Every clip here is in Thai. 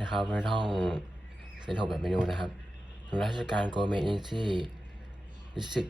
นะครับในท่องเส้นหกแบบเมนูนะครับหน่วยราชการโกลเมนเอเจนลิสิก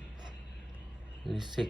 ลิสิก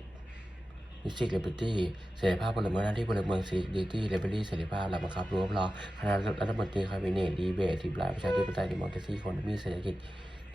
ลิสิกเลเบอร์ตี้เสรีภาพพลเมืองหน้าที่พลเมืองซีดีตี้เลเบอรี่เสรีภาพหลักบังคับรวมรอคณะรัฐมนตรีคาบิเนตดีเบตทิบลายประชาธิปไตยดิโมคราซีคนมีเศรษฐกิจ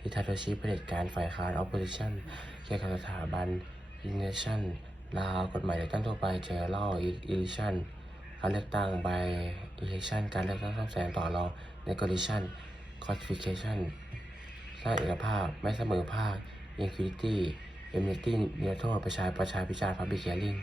ดิทาโตชีเผด็จการฝ่ายค้านออปโพซิชันเกี่ยวกับสถาบันอินเนชั่นลาวกฎหมายเลือกตั้งทั่วไปเจอร์ลอีลิชัน การเลือกตั้ง by election การเลือกตั้งซ่อมแซมต่อรอง negotiation classification สร้างเอกภาพ ไม่เสมอภาค equity immunity เนื้อโทษประชาประชาพิจารณ์ public hearing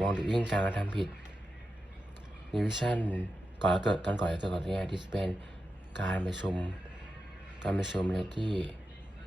วองดูวิ่งการกระทำผิด division ก่อให้เกิดการก่อให้เกิดก่อนเนี่ย disband การประชุม การประชุม liberty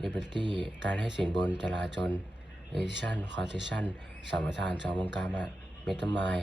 liberty การให้สินบนจราจร election concession สัมปทานจากวงการมาเมตามาย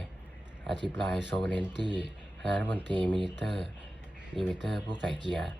อธิบาย sovereignty คณะรัฐมนตรีมินิเตอร์ดีเวเตอร์ ผู้ไก่เกียร์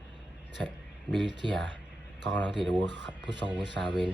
บิลิเทียกองกำลังติดอาวุธผู้ทรงวุฒิสาเวน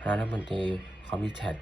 คณะรัฐมนตรีคอมมิชแทด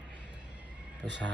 ประชา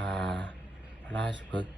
พระราชพฤกษ์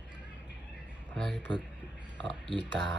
พระราชพฤกษ์เอ่ออีกา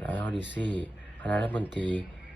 แล้วดีซี่คณะรัฐมนตรี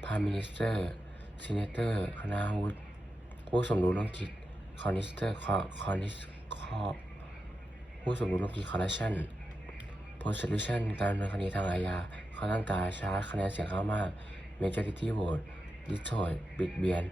พามินิสเตอร์ซีเนเตอร์ คณะวุฒิผู้สมรู้ร่วมคิดคอนิสเตอร์คอนิสคอผู้สมรู้ร่วมคิดคอร์รัปชัน prosecution การดำเนินคดีทางอาญาเขาตั้งการชาร์จคะแนนเสียงข้างมาก majority vote ดิสโทยบิดเบียน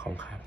ของครับ